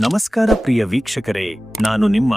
ನಮಸ್ಕಾರ ಪ್ರಿಯ ವೀಕ್ಷಕರೇ, ನಾನು ನಿಮ್ಮ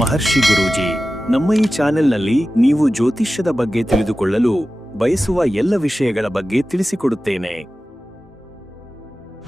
ಮಹರ್ಷಿ ಗುರೂಜಿ. ನಮ್ಮ ಈ ಚಾನೆಲ್ನಲ್ಲಿ ನೀವು ಜ್ಯೋತಿಷ್ಯದ ಬಗ್ಗೆ ತಿಳಿದುಕೊಳ್ಳಲು ಬಯಸುವ ಎಲ್ಲ ವಿಷಯಗಳ ಬಗ್ಗೆ ತಿಳಿಸಿಕೊಡುತ್ತೇನೆ.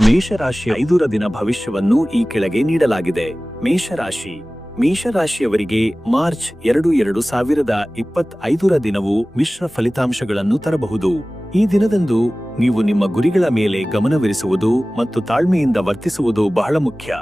ಮೇಷರಾಶಿ ಐದೂರ ದಿನ ಭವಿಷ್ಯವನ್ನು ಈ ಕೆಳಗೆ ನೀಡಲಾಗಿದೆ. ಮೇಷರಾಶಿ. ಮೇಷರಾಶಿಯವರಿಗೆ ಮಾರ್ಚ್ ಎರಡು ಎರಡು ಸಾವಿರದ ಇಪ್ಪತ್ತ್ ಐದರ ದಿನವು ಮಿಶ್ರ ಫಲಿತಾಂಶಗಳನ್ನು ತರಬಹುದು. ಈ ದಿನದಂದು ನೀವು ನಿಮ್ಮ ಗುರಿಗಳ ಮೇಲೆ ಗಮನವಿರಿಸುವುದು ಮತ್ತು ತಾಳ್ಮೆಯಿಂದ ವರ್ತಿಸುವುದು ಬಹಳ ಮುಖ್ಯ.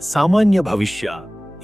ಸಾಮಾನ್ಯ ಭವಿಷ್ಯ.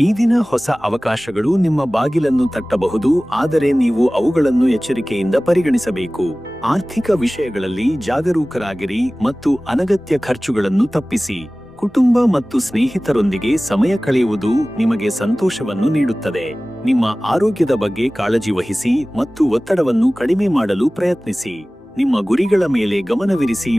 ಈ ದಿನ ಹೊಸ ಅವಕಾಶಗಳು ನಿಮ್ಮ ಬಾಗಿಲನ್ನು ತಟ್ಟಬಹುದು, ಆದರೆ ನೀವು ಅವುಗಳನ್ನು ಎಚ್ಚರಿಕೆಯಿಂದ ಪರಿಗಣಿಸಬೇಕು. ಆರ್ಥಿಕ ವಿಷಯಗಳಲ್ಲಿ ಜಾಗರೂಕರಾಗಿರಿ ಮತ್ತು ಅನಗತ್ಯ ಖರ್ಚುಗಳನ್ನು ತಪ್ಪಿಸಿ. ಕುಟುಂಬ ಮತ್ತು ಸ್ನೇಹಿತರೊಂದಿಗೆ ಸಮಯ ಕಳೆಯುವುದು ನಿಮಗೆ ಸಂತೋಷವನ್ನು ನೀಡುತ್ತದೆ. ನಿಮ್ಮ ಆರೋಗ್ಯದ ಬಗ್ಗೆ ಕಾಳಜಿ ವಹಿಸಿ ಮತ್ತು ಒತ್ತಡವನ್ನು ಕಡಿಮೆ ಮಾಡಲು ಪ್ರಯತ್ನಿಸಿ. ನಿಮ್ಮ ಗುರಿಗಳ ಮೇಲೆ ಗಮನವಿರಿಸಿ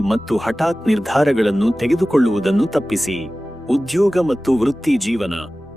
ಮತ್ತು ಹಠಾತ್ ನಿರ್ಧಾರಗಳನ್ನು ತೆಗೆದುಕೊಳ್ಳುವುದನ್ನು ತಪ್ಪಿಸಿ. ಉದ್ಯೋಗ ಮತ್ತು ವೃತ್ತಿ ಜೀವನ.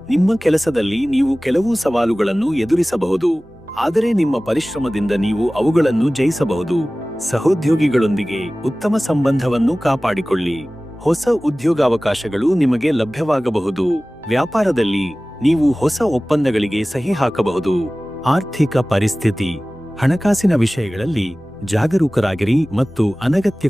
ನಿಮ್ಮ ಕೆಲಸದಲ್ಲಿ ನೀವು ಕೆಲವು ಸವಾಲುಗಳನ್ನು ಎದುರಿಸಬಹುದು. ಆದರೆ ನಿಮ್ಮ ಪರಿಶ್ರಮದಿಂದ ನೀವು ಅವುಗಳನ್ನು ಜಯಿಸಬಹುದು. ಸಹೋದ್ಯೋಗಿಗಳೊಂದಿಗೆ ಉತ್ತಮ ಸಂಬಂಧವನ್ನು ಕಾಪಾಡಿಕೊಳ್ಳಿ. ಹೊಸ ಉದ್ಯೋಗಾವಕಾಶಗಳು ನಿಮಗೆ ಲಭ್ಯವಾಗಬಹುದು. ವ್ಯಾಪಾರದಲ್ಲಿ ನೀವು ಹೊಸ ಒಪ್ಪಂದಗಳಿಗೆ ಸಹಿ ಹಾಕಬಹುದು. ಆರ್ಥಿಕ ಪರಿಸ್ಥಿತಿ, ಹಣಕಾಸಿನ ವಿಷಯಗಳಲ್ಲಿ ಜಾಗರೂಕರಾಗಿರಿ ಮತ್ತು ಅನಗತ್ಯ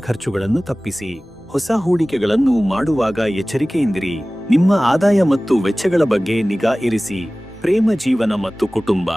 ಖರ್ಚುಗಳನ್ನು ತಪ್ಪಿಸಿ. ಹೊಸ ಹೂಡಿಕೆಗಳನ್ನು ಮಾಡುವಾಗ ಎಚ್ಚರಿಕೆಯಿಂದಿರಿ. ನಿಮ್ಮ ಆದಾಯ ಮತ್ತು ವೆಚ್ಚಗಳ ಬಗ್ಗೆ ನಿಗಾ ಇರಿಸಿ. ಪ್ರೇಮ ಜೀವನ ಮತ್ತು ಕುಟುಂಬ.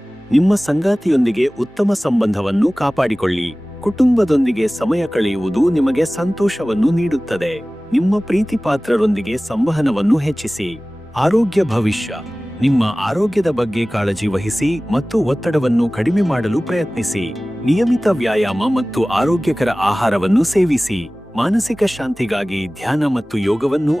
ನಿಮ್ಮ ಸಂಗಾತಿಯೊಂದಿಗೆ ಉತ್ತಮ ಸಂಬಂಧವನ್ನು ಕಾಪಾಡಿಕೊಳ್ಳಿ. ಕುಟುಂಬದೊಂದಿಗೆ ಸಮಯ ಕಳೆಯುವುದು ನಿಮಗೆ ಸಂತೋಷವನ್ನು ನೀಡುತ್ತದೆ. ನಿಮ್ಮ ಪ್ರೀತಿಪಾತ್ರರೊಂದಿಗೆ ಸಂವಹನವನ್ನು ಹೆಚ್ಚಿಸಿ. ಆರೋಗ್ಯ ಭವಿಷ್ಯ. ನಿಮ್ಮ ಆರೋಗ್ಯದ ಬಗ್ಗೆ ಕಾಳಜಿ ವಹಿಸಿ ಮತ್ತು ಒತ್ತಡವನ್ನು ಕಡಿಮೆ ಮಾಡಲು ಪ್ರಯತ್ನಿಸಿ. ನಿಯಮಿತ ವ್ಯಾಯಾಮ ಮತ್ತು ಆರೋಗ್ಯಕರ ಆಹಾರವನ್ನು ಸೇವಿಸಿ. ಮಾನಸಿಕ ಶಾಂತಿಗಾಗಿ ಧ್ಯಾನ ಮತ್ತು ಯೋಗವನ್ನು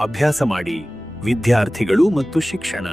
ಅಭ್ಯಾಸ ಮಾಡಿ. ವಿದ್ಯಾರ್ಥಿಗಳು ಮತ್ತು ಶಿಕ್ಷಣ.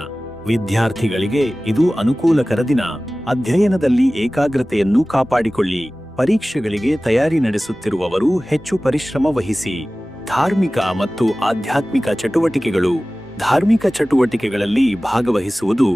ವಿದ್ಯಾರ್ಥಿಗಳಿಗೆ ಇದು ಅನುಕೂಲಕರ ದಿನ. ಅಧ್ಯಯನದಲ್ಲಿ ಏಕಾಗ್ರತೆಯನ್ನು ಕಾಪಾಡಿಕೊಳ್ಳಿ. ಪರೀಕ್ಷೆಗಳಿಗೆ ತಯಾರಿ ನಡೆಸುತ್ತಿರುವವರು ಹೆಚ್ಚು ಪರಿಶ್ರಮ ವಹಿಸಿ. ಧಾರ್ಮಿಕ ಮತ್ತು ಆಧ್ಯಾತ್ಮಿಕ ಚಟುವಟಿಕೆಗಳು. ಧಾರ್ಮಿಕ ಚಟುವಟಿಕೆಗಳಲ್ಲಿ ಭಾಗವಹಿಸುವುದು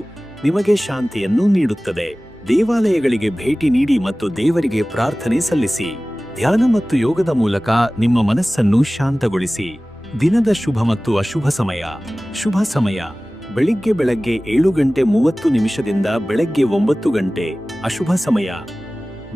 ನಿಮಗೆ ಶಾಂತಿಯನ್ನು ನೀಡುತ್ತದೆ. ದೇವಾಲಯಗಳಿಗೆ ಭೇಟಿ ನೀಡಿ ಮತ್ತು ದೇವರಿಗೆ ಪ್ರಾರ್ಥನೆ ಸಲ್ಲಿಸಿ. ಧ್ಯಾನ ಮತ್ತು ಯೋಗದ ಮೂಲಕ ನಿಮ್ಮ ಮನಸ್ಸನ್ನು ಶಾಂತಗೊಳಿಸಿ. ದಿನದ ಶುಭ ಮತ್ತು ಅಶುಭ ಸಮಯ. ಶುಭ ಸಮಯ. ಬೆಳಿಗ್ಗೆ ಬೆಳಗ್ಗೆ ಏಳು ಗಂಟೆ ಮೂವತ್ತು ನಿಮಿಷದಿಂದ ಬೆಳಗ್ಗೆ ಒಂಬತ್ತು ಗಂಟೆ. ಅಶುಭ ಸಮಯ.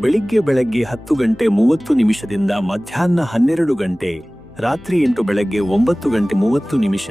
ಬೆಳಿಗ್ಗೆ ಬೆಳಗ್ಗೆ ಹತ್ತು ಗಂಟೆ ಮೂವತ್ತು ನಿಮಿಷದಿಂದ ಮಧ್ಯಾಹ್ನ ಹನ್ನೆರಡು ಗಂಟೆ. ರಾತ್ರಿ ಎಂಟು ಬೆಳಗ್ಗೆ ಒಂಬತ್ತು ಗಂಟೆ ಮೂವತ್ತು ನಿಮಿಷ.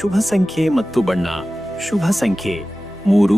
ಶುಭ ಸಂಖ್ಯೆ ಮತ್ತು ಬಣ್ಣ. ಶುಭ ಸಂಖ್ಯೆ. ಮೂರು,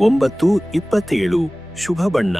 ಒಂಬತ್ತು, ಇಪ್ಪತ್ತೇಳು. ಶುಭ ಬಣ್ಣ.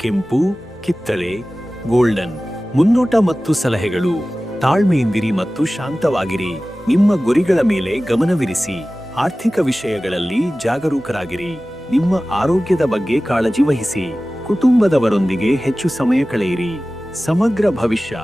ಕೆಂಪು, ಕಿತ್ತಳೆ. ಗೋಲ್ಡನ್. ಮುನ್ನೋಟ ಮತ್ತು ಸಲಹೆಗಳು. ತಾಳ್ಮೆಯಿಂದಿರಿ ಮತ್ತು ಶಾಂತವಾಗಿರಿ. ನಿಮ್ಮ ಗುರಿಗಳ ಮೇಲೆ ಗಮನವಿರಿಸಿ. ಆರ್ಥಿಕ ವಿಷಯಗಳಲ್ಲಿ ಜಾಗರೂಕರಾಗಿರಿ. ನಿಮ್ಮ ಆರೋಗ್ಯದ ಬಗ್ಗೆ ಕಾಳಜಿ ವಹಿಸಿ. ಕುಟುಂಬದವರೊಂದಿಗೆ ಹೆಚ್ಚು ಸಮಯ ಕಳೆಯಿರಿ. ಸಮಗ್ರ ಭವಿಷ್ಯ.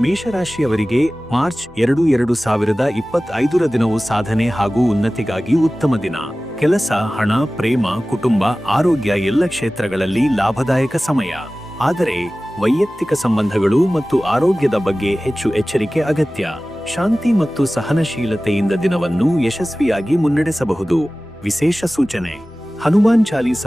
ಮೇಷರಾಶಿಯವರಿಗೆ ಮಾರ್ಚ್ ಎರಡು ಎರಡು ಸಾವಿರದ ಇಪ್ಪತ್ತೈದರ ದಿನವು ಸಾಧನೆ ಹಾಗೂ ಉನ್ನತಿಗಾಗಿ ಉತ್ತಮ ದಿನ. ಕೆಲಸ, ಹಣ, ಪ್ರೇಮ, ಕುಟುಂಬ, ಆರೋಗ್ಯ ಎಲ್ಲ ಕ್ಷೇತ್ರಗಳಲ್ಲಿ ಲಾಭದಾಯಕ ಸಮಯ. ಆದರೆ ವೈಯಕ್ತಿಕ ಸಂಬಂಧಗಳು ಮತ್ತು ಆರೋಗ್ಯದ ಬಗ್ಗೆ ಹೆಚ್ಚು ಎಚ್ಚರಿಕೆ ಅಗತ್ಯ. ಶಾಂತಿ ಮತ್ತು ಸಹನಶೀಲತೆಯಿಂದ ದಿನವನ್ನು ಯಶಸ್ವಿಯಾಗಿ ಮುನ್ನಡೆಸಬಹುದು. ವಿಶೇಷ ಸೂಚನೆ. ಹನುಮಾನ್ ಚಾಲೀಸ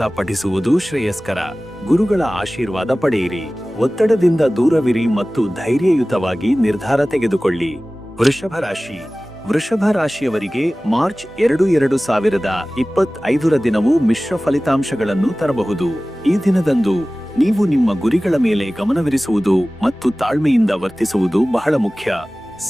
ಪಠಿಸುವುದು ಶ್ರೇಯಸ್ಕರ. ಗುರುಗಳ ಆಶೀರ್ವಾದ ಪಡೆಯಿರಿ. ಒತ್ತಡದಿಂದ ದೂರವಿರಿ ಮತ್ತು ಧೈರ್ಯಯುತವಾಗಿ ನಿರ್ಧಾರ ತೆಗೆದುಕೊಳ್ಳಿ. ವೃಷಭ ರಾಶಿ. ವೃಷಭ ರಾಶಿಯವರಿಗೆ ಮಾರ್ಚ್ ಎರಡು ಎರಡು ಸಾವಿರದ ಇಪ್ಪತ್ತೈದರ ದಿನವು ಮಿಶ್ರ ಫಲಿತಾಂಶಗಳನ್ನು ತರಬಹುದು. ಈ ದಿನದಂದು ನೀವು ನಿಮ್ಮ ಗುರಿಗಳ ಮೇಲೆ ಗಮನವಿರಿಸುವುದು ಮತ್ತು ತಾಳ್ಮೆಯಿಂದ ವರ್ತಿಸುವುದು ಬಹಳ ಮುಖ್ಯ.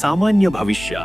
ಸಾಮಾನ್ಯ ಭವಿಷ್ಯ.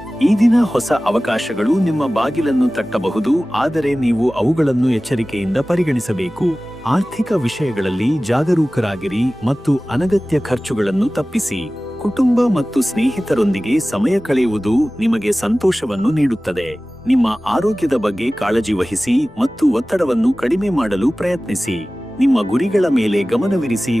ಈ ದಿನ ಹೊಸ ಅವಕಾಶಗಳು ನಿಮ್ಮ ಬಾಗಿಲನ್ನು ತಟ್ಟಬಹುದು, ಆದರೆ ನೀವು ಅವುಗಳನ್ನು ಎಚ್ಚರಿಕೆಯಿಂದ ಪರಿಗಣಿಸಬೇಕು. ಆರ್ಥಿಕ ವಿಷಯಗಳಲ್ಲಿ ಜಾಗರೂಕರಾಗಿರಿ ಮತ್ತು ಅನಗತ್ಯ ಖರ್ಚುಗಳನ್ನು ತಪ್ಪಿಸಿ. ಕುಟುಂಬ ಮತ್ತು ಸ್ನೇಹಿತರೊಂದಿಗೆ ಸಮಯ ಕಳೆಯುವುದು ನಿಮಗೆ ಸಂತೋಷವನ್ನು ನೀಡುತ್ತದೆ. ನಿಮ್ಮ ಆರೋಗ್ಯದ ಬಗ್ಗೆ ಕಾಳಜಿ ವಹಿಸಿ ಮತ್ತು ಒತ್ತಡವನ್ನು ಕಡಿಮೆ ಮಾಡಲು ಪ್ರಯತ್ನಿಸಿ. ನಿಮ್ಮ ಗುರಿಗಳ ಮೇಲೆ ಗಮನವಿರಿಸಿ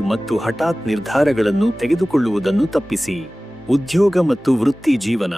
ಮತ್ತು ಹಠಾತ್ ನಿರ್ಧಾರಗಳನ್ನು ತೆಗೆದುಕೊಳ್ಳುವುದನ್ನು ತಪ್ಪಿಸಿ. ಉದ್ಯೋಗ ಮತ್ತು ವೃತ್ತಿ ಜೀವನ.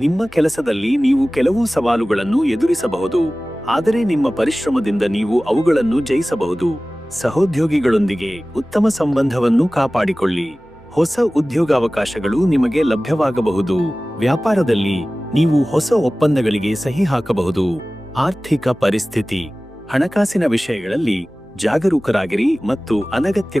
ನಿಮ್ಮ ಕೆಲಸದಲ್ಲಿ ನೀವು ಕೆಲವು ಸವಾಲುಗಳನ್ನು ಎದುರಿಸಬಹುದು. ಆದರೆ ನಿಮ್ಮ ಪರಿಶ್ರಮದಿಂದ ನೀವು ಅವುಗಳನ್ನು ಜಯಿಸಬಹುದು. ಸಹೋದ್ಯೋಗಿಗಳೊಂದಿಗೆ ಉತ್ತಮ ಸಂಬಂಧವನ್ನು ಕಾಪಾಡಿಕೊಳ್ಳಿ. ಹೊಸ ಉದ್ಯೋಗಾವಕಾಶಗಳು ನಿಮಗೆ ಲಭ್ಯವಾಗಬಹುದು. ವ್ಯಾಪಾರದಲ್ಲಿ ನೀವು ಹೊಸ ಒಪ್ಪಂದಗಳಿಗೆ ಸಹಿ ಹಾಕಬಹುದು. ಆರ್ಥಿಕ ಪರಿಸ್ಥಿತಿ. ಹಣಕಾಸಿನ ವಿಷಯಗಳಲ್ಲಿ ಜಾಗರೂಕರಾಗಿರಿ ಮತ್ತು ಅನಗತ್ಯ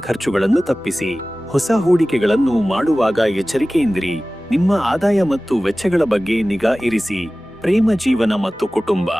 ಖರ್ಚುಗಳನ್ನು ತಪ್ಪಿಸಿ. ಹೊಸ ಹೂಡಿಕೆಗಳನ್ನು ಮಾಡುವಾಗ ಎಚ್ಚರಿಕೆಯಿಂದಿರಿ. ನಿಮ್ಮ ಆದಾಯ ಮತ್ತು ವೆಚ್ಚಗಳ ಬಗ್ಗೆ ನಿಗಾ ಇರಿಸಿ. ಪ್ರೇಮ ಜೀವನ ಮತ್ತು ಕುಟುಂಬ.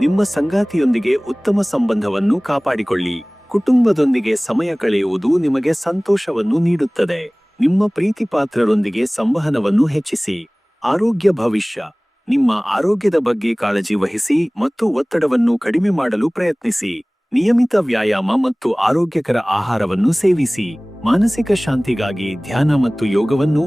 ನಿಮ್ಮ ಸಂಗಾತಿಯೊಂದಿಗೆ ಉತ್ತಮ ಸಂಬಂಧವನ್ನು ಕಾಪಾಡಿಕೊಳ್ಳಿ. ಕುಟುಂಬದೊಂದಿಗೆ ಸಮಯ ಕಳೆಯುವುದು ನಿಮಗೆ ಸಂತೋಷವನ್ನು ನೀಡುತ್ತದೆ. ನಿಮ್ಮ ಪ್ರೀತಿಪಾತ್ರರೊಂದಿಗೆ ಸಂವಹನವನ್ನು ಹೆಚ್ಚಿಸಿ. ಆರೋಗ್ಯ ಭವಿಷ್ಯ. ನಿಮ್ಮ ಆರೋಗ್ಯದ ಬಗ್ಗೆ ಕಾಳಜಿ ವಹಿಸಿ ಮತ್ತು ಒತ್ತಡವನ್ನು ಕಡಿಮೆ ಮಾಡಲು ಪ್ರಯತ್ನಿಸಿ. ನಿಯಮಿತ ವ್ಯಾಯಾಮ ಮತ್ತು ಆರೋಗ್ಯಕರ ಆಹಾರವನ್ನು ಸೇವಿಸಿ, ಮಾನಸಿಕ ಶಾಂತಿಗಾಗಿ ಧ್ಯಾನ ಮತ್ತು ಯೋಗವನ್ನು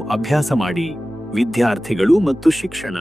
ಅಭ್ಯಾಸ ಮಾಡಿ. ವಿದ್ಯಾರ್ಥಿಗಳು ಮತ್ತು ಶಿಕ್ಷಣ.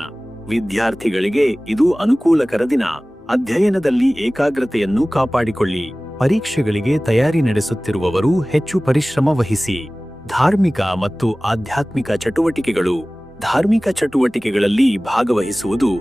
ವಿದ್ಯಾರ್ಥಿಗಳಿಗೆ ಇದು ಅನುಕೂಲಕರ ದಿನ. ಅಧ್ಯಯನದಲ್ಲಿ ಏಕಾಗ್ರತೆಯನ್ನು ಕಾಪಾಡಿಕೊಳ್ಳಿ. ಪರೀಕ್ಷೆಗಳಿಗೆ ತಯಾರಿ ನಡೆಸುತ್ತಿರುವವರು ಹೆಚ್ಚು ಪರಿಶ್ರಮ ವಹಿಸಿ. ಧಾರ್ಮಿಕ ಮತ್ತು ಆಧ್ಯಾತ್ಮಿಕ ಚಟುವಟಿಕೆಗಳು. ಧಾರ್ಮಿಕ ಚಟುವಟಿಕೆಗಳಲ್ಲಿ ಭಾಗವಹಿಸುವುದು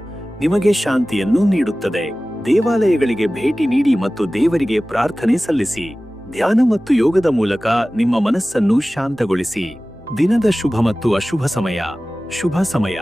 ನಿಮಗೆ ಶಾಂತಿಯನ್ನು ನೀಡುತ್ತದೆ. ದೇವಾಲಯಗಳಿಗೆ ಭೇಟಿ ನೀಡಿ ಮತ್ತು ದೇವರಿಗೆ ಪ್ರಾರ್ಥನೆ ಸಲ್ಲಿಸಿ. ಧ್ಯಾನ ಮತ್ತು ಯೋಗದ ಮೂಲಕ ನಿಮ್ಮ ಮನಸ್ಸನ್ನು ಶಾಂತಗೊಳಿಸಿ. ದಿನದ ಶುಭ ಮತ್ತು ಅಶುಭ ಸಮಯ. ಶುಭ ಸಮಯ.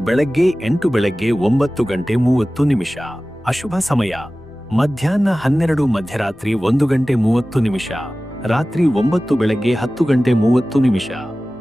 ಬೆಳಗ್ಗೆ ಎಂಟು ಬೆಳಗ್ಗೆ ಒಂಬತ್ತು ಗಂಟೆ ಮೂವತ್ತು ನಿಮಿಷ. ಅಶುಭ ಸಮಯ. ಮಧ್ಯಾಹ್ನ ಹನ್ನೆರಡು ಮಧ್ಯರಾತ್ರಿ ಒಂದು ಗಂಟೆ ಮೂವತ್ತು ನಿಮಿಷ. ರಾತ್ರಿ ಒಂಬತ್ತು ಬೆಳಗ್ಗೆ ಹತ್ತು ಗಂಟೆ ಮೂವತ್ತು ನಿಮಿಷ.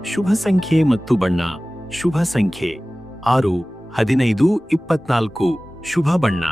ಶುಭ ಸಂಖ್ಯೆ ಮತ್ತು ಬಣ್ಣ. ಶುಭ ಸಂಖ್ಯೆ. ಆರು, ಹದಿನೈದು, ಇಪ್ಪತ್ನಾಲ್ಕು. ಶುಭ ಬಣ್ಣ.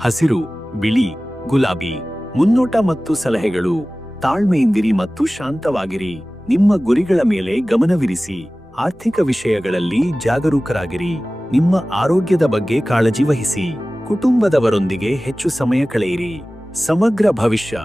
ಹಸಿರು, ಬಿಳಿ, ಗುಲಾಬಿ, ಮುನ್ನೋಟ ಮತ್ತು ಸಲಹೆಗಳು. ತಾಳ್ಮೆಯಿಂದಿರಿ ಮತ್ತು ಶಾಂತವಾಗಿರಿ. ನಿಮ್ಮ ಗುರಿಗಳ ಮೇಲೆ ಗಮನವಿರಿಸಿ. ಆರ್ಥಿಕ ವಿಷಯಗಳಲ್ಲಿ ಜಾಗರೂಕರಾಗಿರಿ. ನಿಮ್ಮ ಆರೋಗ್ಯದ ಬಗ್ಗೆ ಕಾಳಜಿ ವಹಿಸಿ. ಕುಟುಂಬದವರೊಂದಿಗೆ ಹೆಚ್ಚು ಸಮಯ ಕಳೆಯಿರಿ. ಸಮಗ್ರ ಭವಿಷ್ಯ.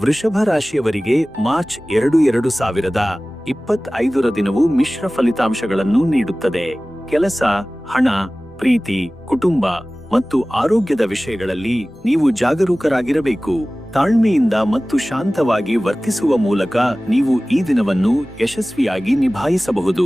ವೃಷಭ ರಾಶಿಯವರಿಗೆ ಮಾರ್ಚ್ ಎರಡು ಎರಡು ಸಾವಿರದ ಇಪ್ಪತ್ತೈದರ ದಿನವು ಮಿಶ್ರ ಫಲಿತಾಂಶಗಳನ್ನು ನೀಡುತ್ತದೆ. ಕೆಲಸ, ಹಣ, ಪ್ರೀತಿ, ಕುಟುಂಬ ಮತ್ತು ಆರೋಗ್ಯದ ವಿಷಯಗಳಲ್ಲಿ ನೀವು ಜಾಗರೂಕರಾಗಿರಬೇಕು. ತಾಳ್ಮೆಯಿಂದ ಮತ್ತು ಶಾಂತವಾಗಿ ವರ್ತಿಸುವ ಮೂಲಕ ನೀವು ಈ ದಿನವನ್ನು ಯಶಸ್ವಿಯಾಗಿ ನಿಭಾಯಿಸಬಹುದು.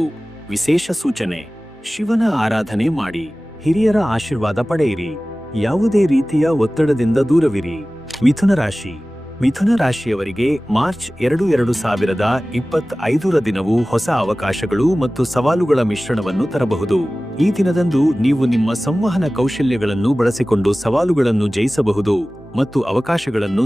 ವಿಶೇಷ ಸೂಚನೆ. ಶಿವನ ಆರಾಧನೆ ಮಾಡಿ. ಹಿರಿಯರ ಆಶೀರ್ವಾದ ಪಡೆಯಿರಿ. ಯಾವುದೇ ರೀತಿಯ ಒತ್ತಡದಿಂದ ದೂರವಿರಿ. ಮಿಥುನ ರಾಶಿ. ಮಿಥುನ ರಾಶಿಯವರಿಗೆ ಮಾರ್ಚ್ ಎರಡು ಎರಡು ಸಾವಿರದ ಇಪ್ಪತ್ತೈದರ ದಿನವು ಹೊಸ ಅವಕಾಶಗಳು ಮತ್ತು ಸವಾಲುಗಳ ಮಿಶ್ರಣವನ್ನು ತರಬಹುದು. ಈ ದಿನದಂದು ನೀವು ನಿಮ್ಮ ಸಂವಹನ ಕೌಶಲ್ಯಗಳನ್ನು ಬಳಸಿಕೊಂಡು ಸವಾಲುಗಳನ್ನು ಜಯಿಸಬಹುದು ಮತ್ತು ಅವಕಾಶಗಳನ್ನು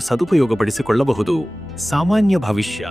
ಸದುಪಯೋಗಪಡಿಸಿಕೊಳ್ಳಬಹುದು. ಸಾಮಾನ್ಯ ಭವಿಷ್ಯ.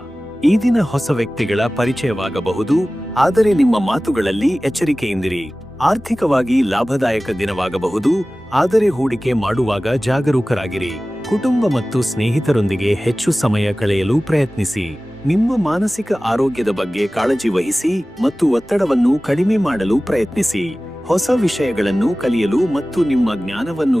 ಈ ದಿನ ಹೊಸ ವ್ಯಕ್ತಿಗಳ ಪರಿಚಯವಾಗಬಹುದು, ಆದರೆ ನಿಮ್ಮ ಮಾತುಗಳಲ್ಲಿ ಎಚ್ಚರಿಕೆಯಿಂದಿರಿ. ಆರ್ಥಿಕವಾಗಿ ಲಾಭದಾಯಕ ದಿನವಾಗಬಹುದು, ಆದರೆ ಹೂಡಿಕೆ ಮಾಡುವಾಗ ಜಾಗರೂಕರಾಗಿರಿ. ಕುಟುಂಬ ಮತ್ತು ಸ್ನೇಹಿತರೊಂದಿಗೆ ಹೆಚ್ಚು ಸಮಯ ಕಳೆಯಲು ಪ್ರಯತ್ನಿಸಿ. ನಿಮ್ಮ ಮಾನಸಿಕ ಆರೋಗ್ಯದ ಬಗ್ಗೆ ಕಾಳಜಿ ವಹಿಸಿ ಮತ್ತು ಒತ್ತಡವನ್ನು ಕಡಿಮೆ ಮಾಡಲು ಪ್ರಯತ್ನಿಸಿ. ಹೊಸ ವಿಷಯಗಳನ್ನು ಕಲಿಯಲು ಮತ್ತು ನಿಮ್ಮ ಜ್ಞಾನವನ್ನು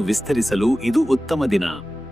ವಿಸ್ತರಿಸಲು ಇದು ಉತ್ತಮ ದಿನ.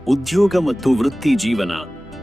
ಉದ್ಯೋಗ ಮತ್ತು ವೃತ್ತಿ ಜೀವನ.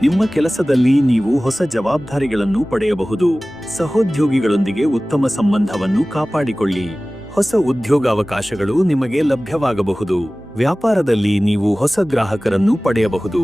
ನಿಮ್ಮ ಕೆಲಸದಲ್ಲಿ ನೀವು ಹೊಸ ಜವಾಬ್ದಾರಿಗಳನ್ನು ಪಡೆಯಬಹುದು. ಸಹೋದ್ಯೋಗಿಗಳೊಂದಿಗೆ ಉತ್ತಮ ಸಂಬಂಧವನ್ನು ಕಾಪಾಡಿಕೊಳ್ಳಿ. ಹೊಸ ಉದ್ಯೋಗಾವಕಾಶಗಳು ನಿಮಗೆ ಲಭ್ಯವಾಗಬಹುದು. ವ್ಯಾಪಾರದಲ್ಲಿ ನೀವು ಹೊಸ ಗ್ರಾಹಕರನ್ನು ಪಡೆಯಬಹುದು.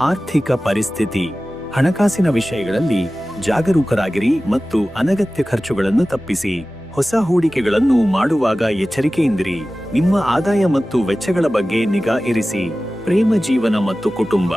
ಆರ್ಥಿಕ ಪರಿಸ್ಥಿತಿ, ಹಣಕಾಸಿನ ವಿಷಯಗಳಲ್ಲಿ ಜಾಗರೂಕರಾಗಿರಿ ಮತ್ತು ಅನಗತ್ಯ ಖರ್ಚುಗಳನ್ನು ತಪ್ಪಿಸಿ. ಹೊಸ ಹೂಡಿಕೆಗಳನ್ನು ಮಾಡುವಾಗ ಎಚ್ಚರಿಕೆಯಿಂದಿರಿ. ನಿಮ್ಮ ಆದಾಯ ಮತ್ತು ವೆಚ್ಚಗಳ ಬಗ್ಗೆ ನಿಗಾ ಇರಿಸಿ. ಪ್ರೇಮ ಜೀವನ ಮತ್ತು ಕುಟುಂಬ,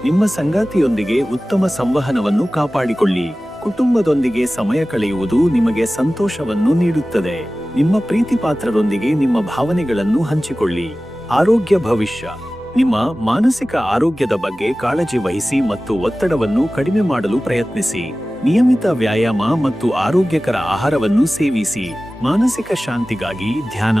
ನಿಮ್ಮ ಸಂಗಾತಿಯೊಂದಿಗೆ ಉತ್ತಮ ಸಂವಹನವನ್ನು ಕಾಪಾಡಿಕೊಳ್ಳಿ. ಕುಟುಂಬದೊಂದಿಗೆ ಸಮಯ ಕಳೆಯುವುದು ನಿಮಗೆ ಸಂತೋಷವನ್ನು ನೀಡುತ್ತದೆ. ನಿಮ್ಮ ಪ್ರೀತಿಪಾತ್ರರೊಂದಿಗೆ ನಿಮ್ಮ ಭಾವನೆಗಳನ್ನು ಹಂಚಿಕೊಳ್ಳಿ. ಆರೋಗ್ಯ ಭವಿಷ್ಯ. ನಿಮ್ಮ ಮಾನಸಿಕ ಆರೋಗ್ಯದ ಬಗ್ಗೆ ಕಾಳಜಿ ವಹಿಸಿ ಮತ್ತು ಒತ್ತಡವನ್ನು ಕಡಿಮೆ ಮಾಡಲು ಪ್ರಯತ್ನಿಸಿ. ನಿಯಮಿತ ವ್ಯಾಯಾಮ ಮತ್ತು ಆರೋಗ್ಯಕರ ಆಹಾರವನ್ನು ಸೇವಿಸಿ. ಮಾನಸಿಕ ಶಾಂತಿಗಾಗಿ ಧ್ಯಾನ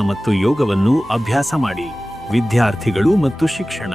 ಮತ್ತು ಯೋಗವನ್ನು ಅಭ್ಯಾಸ ಮಾಡಿ. ವಿದ್ಯಾರ್ಥಿಗಳು ಮತ್ತು ಶಿಕ್ಷಣ.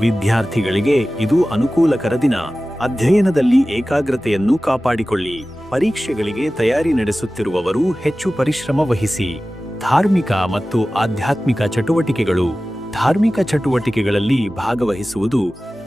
ವಿದ್ಯಾರ್ಥಿಗಳಿಗೆ ಇದು ಅನುಕೂಲಕರ ದಿನ. ಅಧ್ಯಯನದಲ್ಲಿ ಏಕಾಗ್ರತೆಯನ್ನು ಕಾಪಾಡಿಕೊಳ್ಳಿ. ಪರೀಕ್ಷೆಗಳಿಗೆ ತಯಾರಿ ನಡೆಸುತ್ತಿರುವವರು ಹೆಚ್ಚು ಪರಿಶ್ರಮ ವಹಿಸಿ. ಧಾರ್ಮಿಕ ಮತ್ತು ಆಧ್ಯಾತ್ಮಿಕ ಚಟುವಟಿಕೆಗಳು. ಧಾರ್ಮಿಕ ಚಟುವಟಿಕೆಗಳಲ್ಲಿ ಭಾಗವಹಿಸುವುದು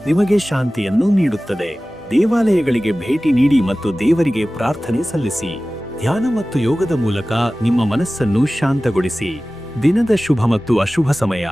ನಿಮಗೆ ಶಾಂತಿಯನ್ನು ನೀಡುತ್ತದೆ. ದೇವಾಲಯಗಳಿಗೆ ಭೇಟಿ ನೀಡಿ ಮತ್ತು ದೇವರಿಗೆ ಪ್ರಾರ್ಥನೆ ಸಲ್ಲಿಸಿ. ಧ್ಯಾನ ಮತ್ತು ಯೋಗದ ಮೂಲಕ ನಿಮ್ಮ ಮನಸ್ಸನ್ನು ಶಾಂತಗೊಳಿಸಿ. ದಿನದ ಶುಭ ಮತ್ತು ಅಶುಭ ಸಮಯ.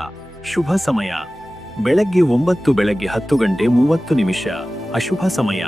ಶುಭ ಸಮಯ. ಬೆಳಗ್ಗೆ ಒಂಬತ್ತು, ಬೆಳಗ್ಗೆ ಹತ್ತು ಗಂಟೆ ಮೂವತ್ತು ನಿಮಿಷ. ಅಶುಭ ಸಮಯ.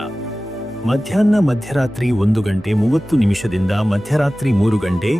ಮಧ್ಯಾಹ್ನ ಮಧ್ಯರಾತ್ರಿ ಒಂದು ಗಂಟೆ ಮೂವತ್ತು ನಿಮಿಷದಿಂದ ಮಧ್ಯರಾತ್ರಿ ಮೂರು ಗಂಟೆ,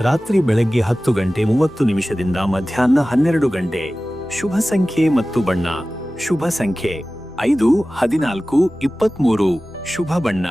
ರಾತ್ರಿ ಬೆಳಗ್ಗೆ ಹತ್ತು ಗಂಟೆ ಮೂವತ್ತು ನಿಮಿಷದಿಂದ ಮಧ್ಯಾಹ್ನ ಹನ್ನೆರಡು ಗಂಟೆ. ಶುಭ ಸಂಖ್ಯೆ ಮತ್ತು ಬಣ್ಣ. ಶುಭ ಸಂಖ್ಯೆ. ಐದು, ಹದಿನಾಲ್ಕು, ಇಪ್ಪತ್ಮೂರು. ಶುಭ ಬಣ್ಣ.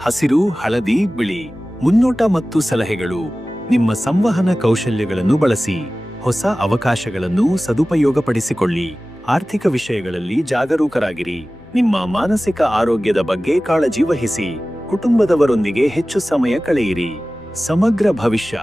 ಹಸಿರು, ಹಳದಿ, ಬಿಳಿ. ಮುನ್ನೋಟ ಮತ್ತು ಸಲಹೆಗಳು. ನಿಮ್ಮ ಸಂವಹನ ಕೌಶಲ್ಯಗಳನ್ನು ಬಳಸಿ. ಹೊಸ ಅವಕಾಶಗಳನ್ನು ಸದುಪಯೋಗಪಡಿಸಿಕೊಳ್ಳಿ. ಆರ್ಥಿಕ ವಿಷಯಗಳಲ್ಲಿ ಜಾಗರೂಕರಾಗಿರಿ. ನಿಮ್ಮ ಮಾನಸಿಕ ಆರೋಗ್ಯದ ಬಗ್ಗೆ ಕಾಳಜಿ ವಹಿಸಿ. ಕುಟುಂಬದವರೊಂದಿಗೆ ಹೆಚ್ಚು ಸಮಯ ಕಳೆಯಿರಿ. ಸಮಗ್ರ ಭವಿಷ್ಯ.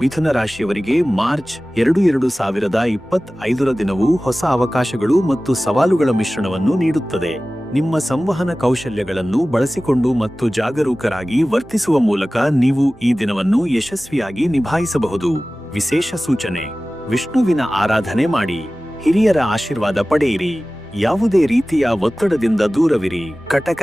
ಮಿಥುನ ರಾಶಿಯವರಿಗೆ ಮಾರ್ಚ್ ಎರಡು ಎರಡು ಸಾವಿರದ ಇಪ್ಪತ್ತ್ ಐದರ ದಿನವು ಹೊಸ ಅವಕಾಶಗಳು ಮತ್ತು ಸವಾಲುಗಳ ಮಿಶ್ರಣವನ್ನು ನೀಡುತ್ತದೆ. ನಿಮ್ಮ ಸಂವಹನ ಕೌಶಲ್ಯಗಳನ್ನು ಬಳಸಿಕೊಂಡು ಮತ್ತು ಜಾಗರೂಕರಾಗಿ ವರ್ತಿಸುವ ಮೂಲಕ ನೀವು ಈ ದಿನವನ್ನು ಯಶಸ್ವಿಯಾಗಿ ನಿಭಾಯಿಸಬಹುದು. ವಿಶೇಷ ಸೂಚನೆ. ವಿಷ್ಣುವಿನ ಆರಾಧನೆ ಮಾಡಿ. ಹಿರಿಯರ ಆಶೀರ್ವಾದ ಪಡೆಯಿರಿ. ಯಾವುದೇ ರೀತಿಯ ಒತ್ತಡದಿಂದ ದೂರವಿರಿ. ಕಟಕ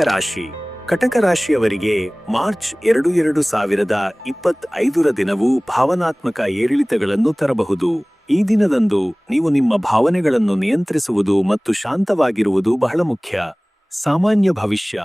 ರಾಶಿ ಕಟಕ ರಾಶಿಯವರಿಗೆ ಮಾರ್ಚ್ ಎರಡು ಎರಡು ಸಾವಿರದ ಇಪ್ಪತ್ ಐದರ ದಿನವು ಭಾವನಾತ್ಮಕ ಏರಿಳಿತಗಳನ್ನು ತರಬಹುದು. ಈ ದಿನದಂದು ನೀವು ನಿಮ್ಮ ಭಾವನೆಗಳನ್ನು ನಿಯಂತ್ರಿಸುವುದು ಮತ್ತು ಶಾಂತವಾಗಿರುವುದು ಬಹಳ ಮುಖ್ಯ. ಸಾಮಾನ್ಯ ಭವಿಷ್ಯ.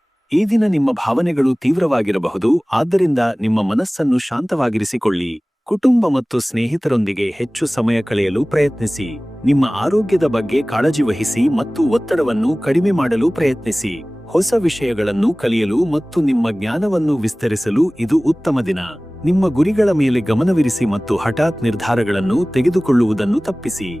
ಈ ದಿನ ನಿಮ್ಮ ಭಾವನೆಗಳು ತೀವ್ರವಾಗಿರಬಹುದು. ಆದ್ದರಿಂದ ನಿಮ್ಮ ಮನಸ್ಸನ್ನು ಶಾಂತವಾಗಿರಿಸಿಕೊಳ್ಳಿ. ಕುಟುಂಬ ಮತ್ತು ಸ್ನೇಹಿತರೊಂದಿಗೆ ಹೆಚ್ಚು ಸಮಯ ಕಳೆಯಲು ಪ್ರಯತ್ನಿಸಿ. ನಿಮ್ಮ ಆರೋಗ್ಯದ ಬಗ್ಗೆ ಕಾಳಜಿ ವಹಿಸಿ ಮತ್ತು ಒತ್ತಡವನ್ನು ಕಡಿಮೆ ಮಾಡಲು ಪ್ರಯತ್ನಿಸಿ. ಹೊಸ ವಿಷಯಗಳನ್ನು ಕಲಿಯಲು ಮತ್ತು ನಿಮ್ಮ ಜ್ಞಾನವನ್ನು ವಿಸ್ತರಿಸಲು ಇದು ಉತ್ತಮ ದಿನ. ನಿಮ್ಮ ಗುರಿಗಳ ಮೇಲೆ ಗಮನವಿರಿಸಿ ಮತ್ತು ಹಠಾತ್ ನಿರ್ಧಾರಗಳನ್ನು ತೆಗೆದುಕೊಳ್ಳುವುದನ್ನು ತಪ್ಪಿಸಿ.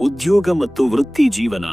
ಉದ್ಯೋಗ ಮತ್ತು ವೃತ್ತಿ ಜೀವನ.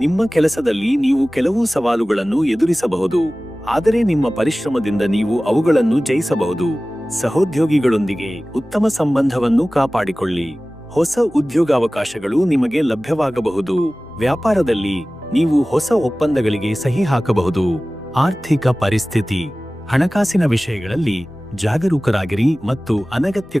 ನಿಮ್ಮ ಕೆಲಸದಲ್ಲಿ ನೀವು ಕೆಲವು ಸವಾಲುಗಳನ್ನು ಎದುರಿಸಬಹುದು. ಆದರೆ ನಿಮ್ಮ ಪರಿಶ್ರಮದಿಂದ ನೀವು ಅವುಗಳನ್ನು ಜಯಿಸಬಹುದು. ಸಹೋದ್ಯೋಗಿಗಳೊಂದಿಗೆ ಉತ್ತಮ ಸಂಬಂಧವನ್ನು ಕಾಪಾಡಿಕೊಳ್ಳಿ. ಹೊಸ ಉದ್ಯೋಗಾವಕಾಶಗಳು ನಿಮಗೆ ಲಭ್ಯವಾಗಬಹುದು. ವ್ಯಾಪಾರದಲ್ಲಿ ನೀವು ಹೊಸ ಒಪ್ಪಂದಗಳಿಗೆ ಸಹಿ ಹಾಕಬಹುದು. ಆರ್ಥಿಕ ಪರಿಸ್ಥಿತಿ, ಹಣಕಾಸಿನ ವಿಷಯಗಳಲ್ಲಿ ಜಾಗರೂಕರಾಗಿರಿ ಮತ್ತು ಅನಗತ್ಯ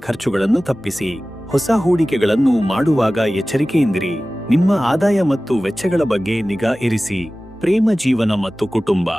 ಖರ್ಚುಗಳನ್ನು ತಪ್ಪಿಸಿ. ಹೊಸ ಹೂಡಿಕೆಗಳನ್ನು ಮಾಡುವಾಗ ಎಚ್ಚರಿಕೆಯಿಂದಿರಿ. ನಿಮ್ಮ ಆದಾಯ ಮತ್ತು ವೆಚ್ಚಗಳ ಬಗ್ಗೆ ನಿಗಾ ಇರಿಸಿ. ಪ್ರೇಮ ಜೀವನ ಮತ್ತು ಕುಟುಂಬ,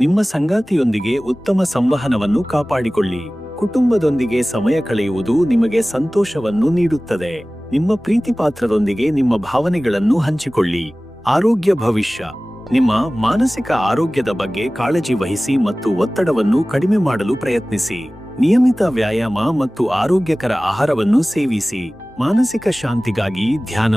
ನಿಮ್ಮ ಸಂಗಾತಿಯೊಂದಿಗೆ ಉತ್ತಮ ಸಂವಹನವನ್ನು ಕಾಪಾಡಿಕೊಳ್ಳಿ. ಕುಟುಂಬದೊಂದಿಗೆ ಸಮಯ ಕಳೆಯುವುದು ನಿಮಗೆ ಸಂತೋಷವನ್ನು ನೀಡುತ್ತದೆ. ನಿಮ್ಮ ಪ್ರೀತಿಪಾತ್ರರೊಂದಿಗೆ ನಿಮ್ಮ ಭಾವನೆಗಳನ್ನು ಹಂಚಿಕೊಳ್ಳಿ. ಆರೋಗ್ಯ ಭವಿಷ್ಯ. ನಿಮ್ಮ ಮಾನಸಿಕ ಆರೋಗ್ಯದ ಬಗ್ಗೆ ಕಾಳಜಿ ವಹಿಸಿ ಮತ್ತು ಒತ್ತಡವನ್ನು ಕಡಿಮೆ ಮಾಡಲು ಪ್ರಯತ್ನಿಸಿ. ನಿಯಮಿತ ವ್ಯಾಯಾಮ ಮತ್ತು ಆರೋಗ್ಯಕರ ಆಹಾರವನ್ನು ಸೇವಿಸಿ. ಮಾನಸಿಕ ಶಾಂತಿಗಾಗಿ ಧ್ಯಾನ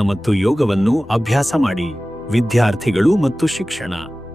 ಮತ್ತು ಯೋಗವನ್ನು ಅಭ್ಯಾಸ ಮಾಡಿ. ವಿದ್ಯಾರ್ಥಿಗಳು ಮತ್ತು ಶಿಕ್ಷಣ.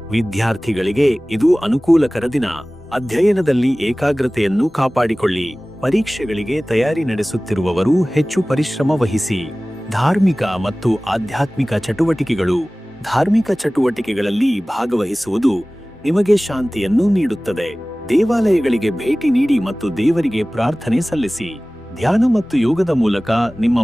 ವಿದ್ಯಾರ್ಥಿಗಳಿಗೆ ಇದು ಅನುಕೂಲಕರ ದಿನ. ಅಧ್ಯಯನದಲ್ಲಿ ಏಕಾಗ್ರತೆಯನ್ನು ಕಾಪಾಡಿಕೊಳ್ಳಿ. ಪರೀಕ್ಷೆಗಳಿಗೆ ತಯಾರಿ ನಡೆಸುತ್ತಿರುವವರು ಹೆಚ್ಚು ಪರಿಶ್ರಮ ವಹಿಸಿ. ಧಾರ್ಮಿಕ ಮತ್ತು ಆಧ್ಯಾತ್ಮಿಕ ಚಟುವಟಿಕೆಗಳು. ಧಾರ್ಮಿಕ ಚಟುವಟಿಕೆಗಳಲ್ಲಿ ಭಾಗವಹಿಸುವುದು ನಿಮಗೆ ಶಾಂತಿಯನ್ನು ನೀಡುತ್ತದೆ. ದೇವಾಲಯಗಳಿಗೆ ಭೇಟಿ ನೀಡಿ ಮತ್ತು ದೇವರಿಗೆ ಪ್ರಾರ್ಥನೆ ಸಲ್ಲಿಸಿ. ಧ್ಯಾನ ಮತ್ತು ಯೋಗದ ಮೂಲಕ ನಿಮ್ಮ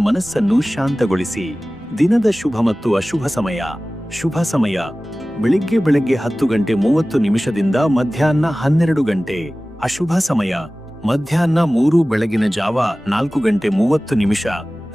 ಮನಸ್ಸನ್ನು ಶಾಂತಗೊಳಿಸಿ. ದಿನದ ಶುಭ ಮತ್ತು ಅಶುಭ ಸಮಯ. ಶುಭ ಸಮಯ. ಬೆಳಿಗ್ಗೆ ಬೆಳಗ್ಗೆ ಹತ್ತು ಗಂಟೆ ಮೂವತ್ತು ನಿಮಿಷದಿಂದ ಮಧ್ಯಾಹ್ನ ಹನ್ನೆರಡು ಗಂಟೆ. ಅಶುಭ ಸಮಯ. ಮಧ್ಯಾಹ್ನ ಮೂರು ಬೆಳಗಿನ ಜಾವ ನಾಲ್ಕು ಗಂಟೆ ಮೂವತ್ತು ನಿಮಿಷ.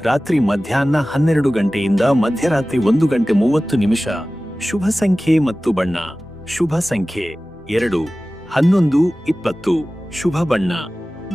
ರಾತ್ರಿ ಮಧ್ಯಾಹ್ನ ಹನ್ನೆರಡು ಗಂಟೆಯಿಂದ ಮಧ್ಯರಾತ್ರಿ ಒಂದು ಗಂಟೆ ಮೂವತ್ತು ನಿಮಿಷ. ಶುಭ ಸಂಖ್ಯೆ ಮತ್ತು ಬಣ್ಣ. ಶುಭ ಸಂಖ್ಯೆ ಎರಡು, ಹನ್ನೊಂದು, ಇಪ್ಪತ್ತು. ಶುಭ ಬಣ್ಣ.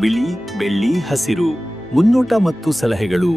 ಬಿಳಿ, ಬೆಳ್ಳಿ, ಹಸಿರು. ಮುನ್ನೋಟ ಮತ್ತು ಸಲಹೆಗಳು.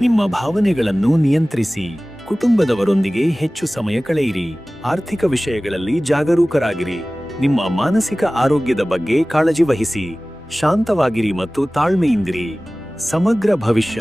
ನಿಮ್ಮ ಭಾವನೆಗಳನ್ನು ನಿಯಂತ್ರಿಸಿ. ಕುಟುಂಬದವರೊಂದಿಗೆ ಹೆಚ್ಚು ಸಮಯ ಕಳೆಯಿರಿ. ಆರ್ಥಿಕ ವಿಷಯಗಳಲ್ಲಿ ಜಾಗರೂಕರಾಗಿರಿ. ನಿಮ್ಮ ಮಾನಸಿಕ ಆರೋಗ್ಯದ ಬಗ್ಗೆ ಕಾಳಜಿ ವಹಿಸಿ. ಶಾಂತವಾಗಿರಿ ಮತ್ತು ತಾಳ್ಮೆಯಿಂದಿರಿ. ಸಮಗ್ರ ಭವಿಷ್ಯ.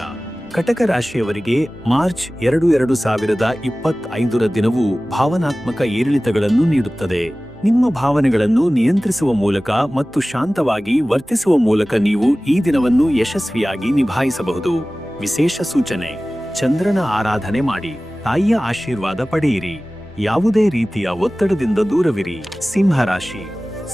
ಕಟಕ ರಾಶಿಯವರಿಗೆ ಮಾರ್ಚ್ ಎರಡು ಎರಡು ಸಾವಿರದ ಇಪ್ಪತ್ತೈದರ ದಿನವು ಭಾವನಾತ್ಮಕ ಏರಿಳಿತಗಳನ್ನು ನೀಡುತ್ತದೆ. ನಿಮ್ಮ ಭಾವನೆಗಳನ್ನು ನಿಯಂತ್ರಿಸುವ ಮೂಲಕ ಮತ್ತು ಶಾಂತವಾಗಿ ವರ್ತಿಸುವ ಮೂಲಕ ನೀವು ಈ ದಿನವನ್ನು ಯಶಸ್ವಿಯಾಗಿ ನಿಭಾಯಿಸಬಹುದು. ವಿಶೇಷ ಸೂಚನೆ. ಚಂದ್ರನ ಆರಾಧನೆ ಮಾಡಿ. ತಾಯಿಯ ಆಶೀರ್ವಾದ ಪಡೆಯಿರಿ. ಯಾವುದೇ ರೀತಿಯ ಒತ್ತಡದಿಂದ ದೂರವಿರಿ. ಸಿಂಹರಾಶಿ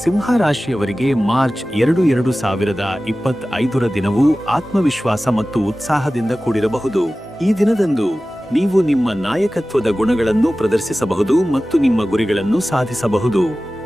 ಸಿಂಹರಾಶಿಯವರಿಗೆ ಸಿಂಹ ಮಾರ್ಚ್ ಎರಡು ಎರಡು ಸಾವಿರದ ಇಪ್ಪತ್ತ್ ಐದರ ದಿನವು ಆತ್ಮವಿಶ್ವಾಸ ಮತ್ತು ಉತ್ಸಾಹದಿಂದ ಕೂಡಿರಬಹುದು. ಈ ದಿನದಂದು ನೀವು ನಿಮ್ಮ ನಾಯಕತ್ವದ ಗುಣಗಳನ್ನು ಪ್ರದರ್ಶಿಸಬಹುದು ಮತ್ತು ನಿಮ್ಮ ಗುರಿಗಳನ್ನು ಸಾಧಿಸಬಹುದು.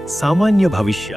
ಸಾಮಾನ್ಯ ಭವಿಷ್ಯ.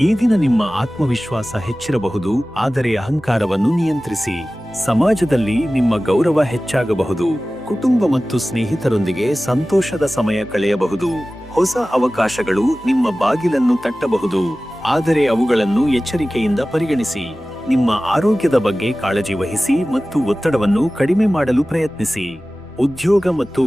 ಈ ದಿನ ನಿಮ್ಮ ಆತ್ಮವಿಶ್ವಾಸ ಹೆಚ್ಚಿರಬಹುದು, ಆದರೆ ಅಹಂಕಾರವನ್ನು ನಿಯಂತ್ರಿಸಿ. ಸಮಾಜದಲ್ಲಿ ನಿಮ್ಮ ಗೌರವ ಹೆಚ್ಚಾಗಬಹುದು. ಕುಟುಂಬ ಮತ್ತು ಸ್ನೇಹಿತರೊಂದಿಗೆ ಸಂತೋಷದ ಸಮಯ ಕಳೆಯಬಹುದು. ಹೊಸ ಅವಕಾಶಗಳು ನಿಮ್ಮ ಬಾಗಿಲನ್ನು ತಟ್ಟಬಹುದು. ಆದರೆ ಅವುಗಳನ್ನು ಎಚ್ಚರಿಕೆಯಿಂದ ಪರಿಗಣಿಸಿ. ನಿಮ್ಮ ಆರೋಗ್ಯದ ಬಗ್ಗೆ ಕಾಳಜಿ ವಹಿಸಿ ಮತ್ತು ಒತ್ತಡವನ್ನು ಕಡಿಮೆ ಮಾಡಲು ಪ್ರಯತ್ನಿಸಿ. ಉದ್ಯೋಗ ಮತ್ತು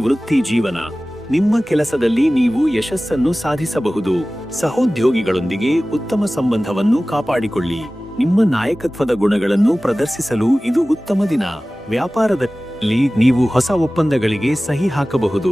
ವೃತ್ತಿ ಜೀವನ. ನಿಮ್ಮ ಕೆಲಸದಲ್ಲಿ ನೀವು ಯಶಸ್ಸನ್ನು ಸಾಧಿಸಬಹುದು. ಸಹೋದ್ಯೋಗಿಗಳೊಂದಿಗೆ ಉತ್ತಮ ಸಂಬಂಧವನ್ನು ಕಾಪಾಡಿಕೊಳ್ಳಿ. ನಿಮ್ಮ ನಾಯಕತ್ವದ ಗುಣಗಳನ್ನು ಪ್ರದರ್ಶಿಸಲು ಇದು ಉತ್ತಮ ದಿನ. ವ್ಯಾಪಾರದಲ್ಲಿ ನೀವು ಹೊಸ ಒಪ್ಪಂದಗಳಿಗೆ ಸಹಿ ಹಾಕಬಹುದು.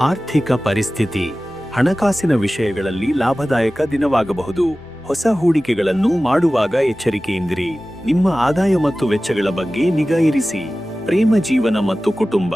ಆರ್ಥಿಕ ಪರಿಸ್ಥಿತಿ, ಹಣಕಾಸಿನ ವಿಷಯಗಳಲ್ಲಿ ಲಾಭದಾಯಕ ದಿನವಾಗಬಹುದು. ಹೊಸ ಹೂಡಿಕೆಗಳನ್ನು ಮಾಡುವಾಗ ಎಚ್ಚರಿಕೆಯಿಂದಿರಿ. ನಿಮ್ಮ ಆದಾಯ ಮತ್ತು ವೆಚ್ಚಗಳ ಬಗ್ಗೆ ನಿಗಾ ಇರಿಸಿ. ಪ್ರೇಮ ಜೀವನ ಮತ್ತು ಕುಟುಂಬ,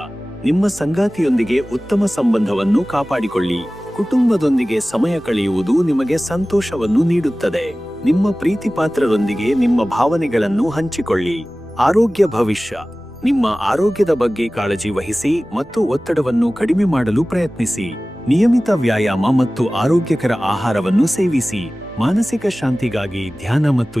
ನಿಮ್ಮ ಸಂಗಾತಿಯೊಂದಿಗೆ ಉತ್ತಮ ಸಂಬಂಧವನ್ನು ಕಾಪಾಡಿಕೊಳ್ಳಿ. ಕುಟುಂಬದೊಂದಿಗೆ ಸಮಯ ಕಳೆಯುವುದು ನಿಮಗೆ ಸಂತೋಷವನ್ನು ನೀಡುತ್ತದೆ. ನಿಮ್ಮ ಪ್ರೀತಿಪಾತ್ರರೊಂದಿಗೆ ನಿಮ್ಮ ಭಾವನೆಗಳನ್ನು ಹಂಚಿಕೊಳ್ಳಿ. ಆರೋಗ್ಯ ಭವಿಷ್ಯ ನಿಮ್ಮ ಆರೋಗ್ಯದ ಬಗ್ಗೆ ಕಾಳಜಿ ವಹಿಸಿ ಮತ್ತು ಒತ್ತಡವನ್ನು ಕಡಿಮೆ ಮಾಡಲು ಪ್ರಯತ್ನಿಸಿ. ನಿಯಮಿತ ವ್ಯಾಯಾಮ ಮತ್ತು ಆರೋಗ್ಯಕರ ಆಹಾರವನ್ನು ಸೇವಿಸಿ. ಮಾನಸಿಕ ಶಾಂತಿಗಾಗಿ ಧ್ಯಾನ ಮತ್ತು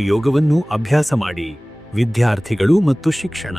ಯೋಗವನ್ನು ಅಭ್ಯಾಸ ಮಾಡಿ. ವಿದ್ಯಾರ್ಥಿಗಳು ಮತ್ತು ಶಿಕ್ಷಣ.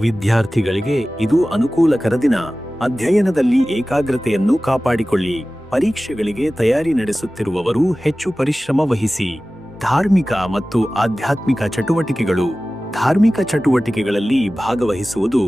ವಿದ್ಯಾರ್ಥಿಗಳಿಗೆ ಇದು ಅನುಕೂಲಕರ ದಿನ. ಅಧ್ಯಯನದಲ್ಲಿ ಏಕಾಗ್ರತೆಯನ್ನು ಕಾಪಾಡಿಕೊಳ್ಳಿ. ಪರೀಕ್ಷೆಗಳಿಗೆ ತಯಾರಿ ನಡೆಸುತ್ತಿರುವವರು ಹೆಚ್ಚು ಪರಿಶ್ರಮ ವಹಿಸಿ. ಧಾರ್ಮಿಕ ಮತ್ತು ಆಧ್ಯಾತ್ಮಿಕ ಚಟುವಟಿಕೆಗಳು. ಧಾರ್ಮಿಕ ಚಟುವಟಿಕೆಗಳಲ್ಲಿ ಭಾಗವಹಿಸುವುದು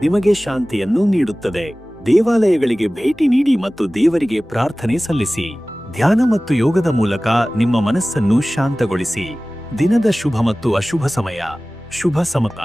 ನಿಮಗೆ ಶಾಂತಿಯನ್ನು ನೀಡುತ್ತದೆ. ದೇವಾಲಯಗಳಿಗೆ ಭೇಟಿ ನೀಡಿ ಮತ್ತು ದೇವರಿಗೆ ಪ್ರಾರ್ಥನೆ ಸಲ್ಲಿಸಿ. ಧ್ಯಾನ ಮತ್ತು ಯೋಗದ ಮೂಲಕ ನಿಮ್ಮ ಮನಸ್ಸನ್ನು ಶಾಂತಗೊಳಿಸಿ. ದಿನದ ಶುಭ ಮತ್ತು ಅಶುಭ ಸಮಯ. ಶುಭ ಸಮತ.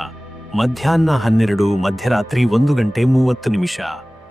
ಮಧ್ಯಾಹ್ನ ಹನ್ನೆರಡು, ಮಧ್ಯರಾತ್ರಿ ಒಂದು ಗಂಟೆ ಮೂವತ್ತು ನಿಮಿಷ.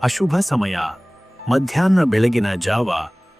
ಅಶುಭ ಸಮಯ. ಮಧ್ಯಾಹ್ನ ಬೆಳಗಿನ ಜಾವ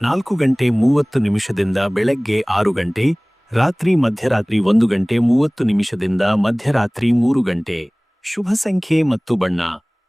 ನಾಲ್ಕು ಗಂಟೆ ಮೂವತ್ತು ನಿಮಿಷದಿಂದ ಬೆಳಗ್ಗೆ ಆರು ಗಂಟೆ ರಾತ್ರಿ ಮಧ್ಯರಾತ್ರಿ ಒಂದು ಗಂಟೆ ಮೂವತ್ತು ನಿಮಿಷದಿಂದ ಮಧ್ಯರಾತ್ರಿ ಮೂರು ಗಂಟೆ. ಶುಭ ಸಂಖ್ಯೆ ಮತ್ತು ಬಣ್ಣ.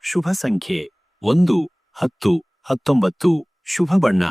ಶುಭ ಸಂಖ್ಯೆ. ಒಂದು, ಹತ್ತು, ಹತ್ತೊಂಬತ್ತು. ಶುಭ ಬಣ್ಣ.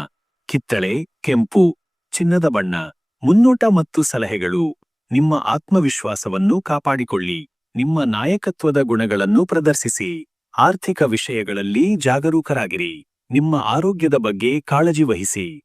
ಕಿತ್ತಳೆ, ಕೆಂಪು. ಚಿನ್ನದ ಬಣ್ಣ. ಮುನ್ನೋಟ ಮತ್ತು ಸಲಹೆಗಳು. ನಿಮ್ಮ ಆತ್ಮವಿಶ್ವಾಸವನ್ನು ಕಾಪಾಡಿಕೊಳ್ಳಿ. ನಿಮ್ಮ ನಾಯಕತ್ವದ ಗುಣಗಳನ್ನು ಪ್ರದರ್ಶಿಸಿ. ಆರ್ಥಿಕ ವಿಷಯಗಳಲ್ಲಿ ಜಾಗರೂಕರಾಗಿರಿ. ನಿಮ್ಮ ಆರೋಗ್ಯದ ಬಗ್ಗೆ ಕಾಳಜಿ ವಹಿಸಿ.